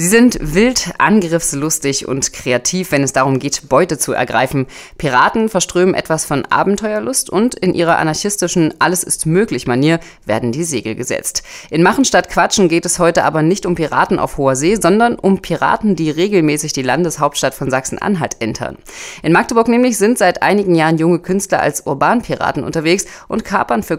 Sie sind wild, angriffslustig und kreativ, wenn es darum geht, Beute zu ergreifen. Piraten verströmen etwas von Abenteuerlust und in ihrer anarchistischen Alles ist möglich Manier werden die Segel gesetzt. In Machen statt Quatschen geht es heute aber nicht um Piraten auf hoher See, sondern um Piraten, die regelmäßig die Landeshauptstadt von Sachsen-Anhalt entern. In Magdeburg nämlich sind seit einigen Jahren junge Künstler als Urbanpiraten unterwegs und kapern für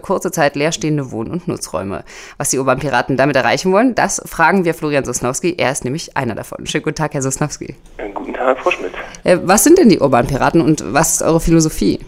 kurze Zeit leerstehende Wohn- und Nutzräume. Was die Urbanpiraten damit erreichen wollen, das fragen wir Florian Sosnowski. Er ist nämlich einer davon. Schönen guten Tag, Herr Sosnowski. Guten Tag, Frau Schmidt. Äh, was sind denn die Urbanpiraten und was ist eure Philosophie?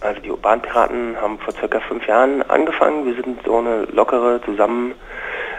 Also die Urbanpiraten haben vor circa fünf Jahren angefangen. Wir sind so eine lockere Zusammen,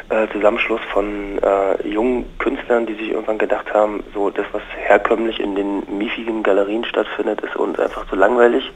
äh, Zusammenschluss von äh, jungen Künstlern, die sich irgendwann gedacht haben, so das, was herkömmlich in den miefigen Galerien stattfindet, ist uns einfach zu langweilig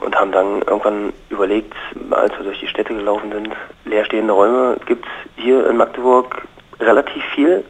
und haben dann irgendwann überlegt, als wir durch die Städte gelaufen sind, leerstehende Räume gibt es hier in Magdeburg relativ viel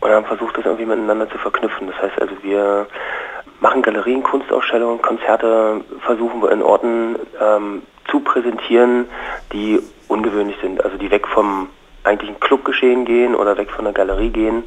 und haben versucht, das irgendwie miteinander zu verknüpfen. Das heißt also, wir machen Galerien, Kunstausstellungen, Konzerte, versuchen wir in Orten ähm, zu präsentieren, die ungewöhnlich sind, also die weg vom eigentlichen Clubgeschehen gehen oder weg von der Galerie gehen,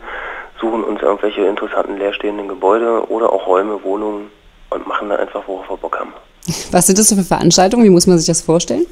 suchen uns irgendwelche interessanten leerstehenden Gebäude oder auch Räume, Wohnungen und machen da einfach, worauf wir Bock haben. Was sind das für Veranstaltungen? Wie muss man sich das vorstellen?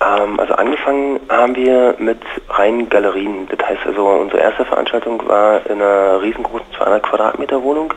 Ähm, also angefangen haben wir mit reinen Galerien. Das heißt also, unsere erste Veranstaltung war in einer riesengroßen 200 Quadratmeter Wohnung,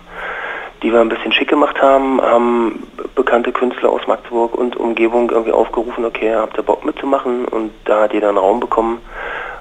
die wir ein bisschen schick gemacht haben, haben bekannte Künstler aus Magdeburg und Umgebung irgendwie aufgerufen, okay, habt ihr Bock mitzumachen? Und da hat jeder einen Raum bekommen,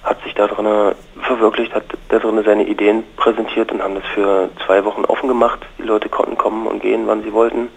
hat sich da drin verwirklicht, hat da drin seine Ideen präsentiert und haben das für zwei Wochen offen gemacht. Die Leute konnten kommen und gehen, wann sie wollten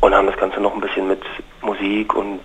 und haben das Ganze noch ein bisschen mit Musik und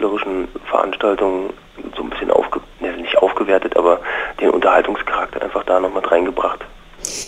künstlerischen Veranstaltungen so ein bisschen aufge ne, nicht aufgewertet, aber den Unterhaltungscharakter einfach da noch mit reingebracht.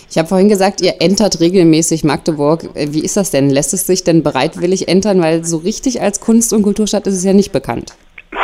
Ich habe vorhin gesagt, ihr entert regelmäßig Magdeburg. Äh, wie ist das denn? Lässt es sich denn bereitwillig entern? Weil so richtig als Kunst- und Kulturstadt ist es ja nicht bekannt.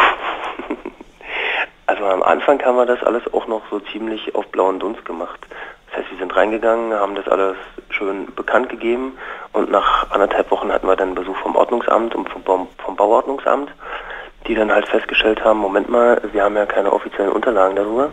Also am Anfang haben wir das alles auch noch so ziemlich auf blauen Dunst gemacht. Das heißt, wir sind reingegangen, haben das alles schön bekannt gegeben und nach anderthalb Wochen hatten wir dann Besuch vom Ordnungsamt und vom, vom Bauordnungsamt, die dann halt festgestellt haben, Moment mal, wir haben ja keine offiziellen Unterlagen darüber.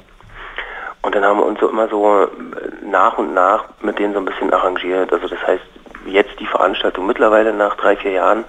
Und dann haben wir uns so immer so nach und nach mit denen so ein bisschen arrangiert. Also das heißt, jetzt die Veranstaltung mittlerweile nach drei, vier Jahren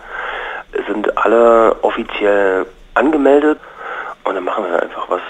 sind alle offiziell angemeldet und dann machen wir einfach was.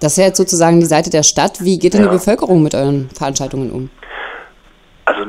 Das ist ja jetzt sozusagen die Seite der Stadt. Wie geht denn ja. die Bevölkerung mit euren Veranstaltungen um? Also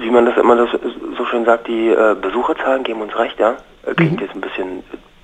wie man das immer so schön sagt, die äh, Besucherzahlen geben uns recht, ja. Äh, klingt mhm. jetzt ein bisschen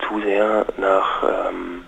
zu sehr nach, ähm,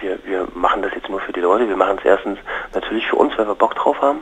wir, wir machen das jetzt nur für die Leute. Wir machen es erstens natürlich für uns, weil wir Bock drauf haben.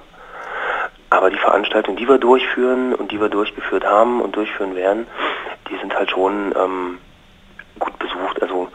Aber die Veranstaltungen, die wir durchführen und die wir durchgeführt haben und durchführen werden, die sind halt schon ähm, gut besucht. Also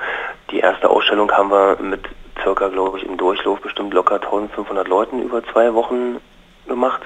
die erste Ausstellung haben wir mit circa, glaube ich, im Durchlauf bestimmt locker 1500 Leuten über zwei Wochen gemacht.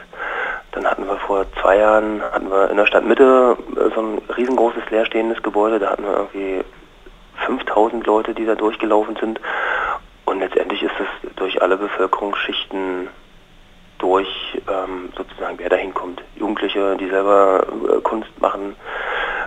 Dann hatten wir vor zwei Jahren, hatten wir in der Stadtmitte äh, so ein riesengroßes leerstehendes Gebäude, da hatten wir irgendwie 5000 Leute, die da durchgelaufen sind. Und letztendlich ist es durch alle Bevölkerungsschichten durch, ähm, sozusagen, wer da hinkommt. Jugendliche, die selber äh, Kunst machen,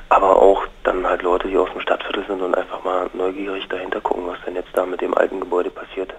aber auch dann halt Leute, die aus dem Stadtviertel sind und einfach mal neugierig dahinter gucken, was denn jetzt da mit dem alten Gebäude passiert.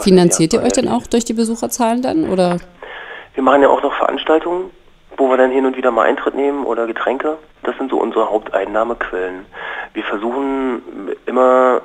Finanziert ihr euch denn auch durch die Besucherzahlen dann, oder? Wir machen ja auch noch Veranstaltungen, wo wir dann hin und wieder mal Eintritt nehmen oder Getränke. Das sind so unsere Haupteinnahmequellen. Wir versuchen immer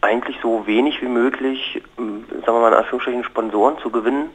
eigentlich so wenig wie möglich, sagen wir mal in Anführungsstrichen, Sponsoren zu gewinnen,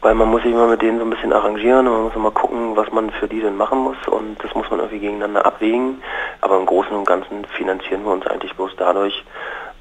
weil man muss sich immer mit denen so ein bisschen arrangieren und man muss immer gucken, was man für die denn machen muss und das muss man irgendwie gegeneinander abwägen. Aber im Großen und Ganzen finanzieren wir uns eigentlich bloß dadurch,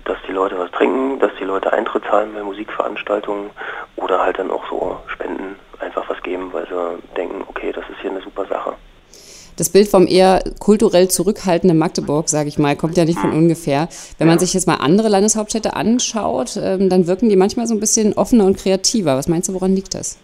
dass die Leute was trinken, dass die Leute Eintritt zahlen bei Musikveranstaltungen oder halt dann auch so Spenden einfach was geben, weil sie denken, okay, das ist hier eine super Sache. Das Bild vom eher kulturell zurückhaltenden Magdeburg, sage ich mal, kommt ja nicht von ungefähr. Wenn man sich jetzt mal andere Landeshauptstädte anschaut, ähm, dann wirken die manchmal so ein bisschen offener und kreativer. Was meinst du, woran liegt das?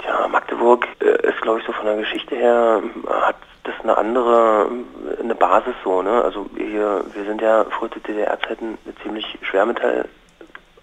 Tja, Magdeburg äh, ist, glaube ich, so von der Geschichte her, hat das eine andere, eine Basis so, ne? Also hier, wir sind ja früher zu DDR-Zeiten eine ziemlich Schwermetall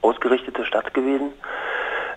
ausgerichtete Stadt gewesen.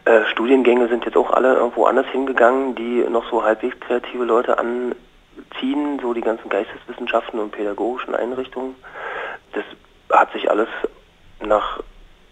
Äh, Studiengänge sind jetzt auch alle irgendwo anders hingegangen, die noch so halbwegs kreative Leute anziehen, so die ganzen Geisteswissenschaften und pädagogischen Einrichtungen. Das hat sich alles nach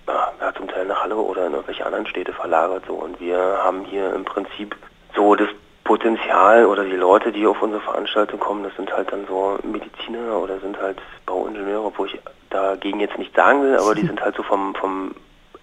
ja, zum Teil nach Halle oder in irgendwelche anderen Städte verlagert so und wir haben hier im Prinzip so das Potenzial oder die Leute, die auf unsere Veranstaltung kommen, das sind halt dann so Mediziner oder sind halt Bauingenieure, wo ich dagegen jetzt nicht sagen will, aber die sind halt so vom, vom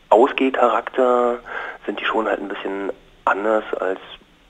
Ausgehcharakter sind die schon halt ein bisschen anders als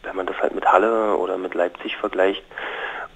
wenn man das halt mit Halle oder mit Leipzig vergleicht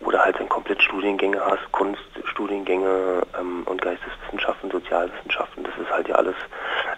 oder halt dann komplett Studiengänge hast, Kunststudiengänge ähm, und Geisteswissenschaften, Sozialwissenschaften, das ist halt ja alles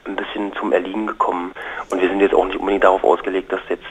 ein bisschen zum Erliegen gekommen. Und wir sind jetzt auch nicht unbedingt darauf ausgelegt, dass jetzt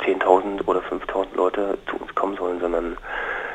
10.000 oder 5.000 Leute zu uns kommen sollen, sondern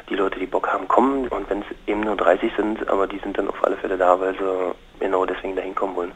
die Leute, die Bock haben, kommen und wenn es eben nur 30 sind, aber die sind dann auf alle Fälle da, weil sie genau deswegen dahin kommen wollen.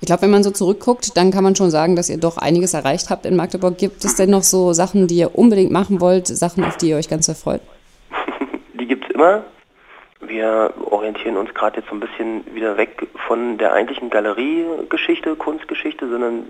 Ich glaube, wenn man so zurückguckt, dann kann man schon sagen, dass ihr doch einiges erreicht habt in Magdeburg. Gibt es denn noch so Sachen, die ihr unbedingt machen wollt, Sachen, auf die ihr euch ganz sehr immer. Wir orientieren uns gerade jetzt so ein bisschen wieder weg von der eigentlichen Galeriegeschichte, Kunstgeschichte, sondern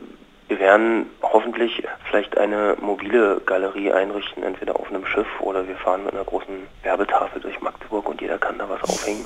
wir werden hoffentlich vielleicht eine mobile Galerie einrichten, entweder auf einem Schiff oder wir fahren mit einer großen Werbetafel durch Magdeburg und jeder kann da was aufhängen.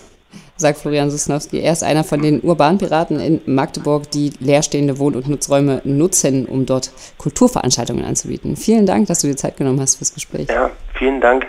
Sagt Florian Sosnowski. Er ist einer von den Urbanpiraten in Magdeburg, die leerstehende Wohn- und Nutzräume nutzen, um dort Kulturveranstaltungen anzubieten. Vielen Dank, dass du dir Zeit genommen hast fürs Gespräch. Ja, vielen Dank.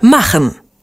Machen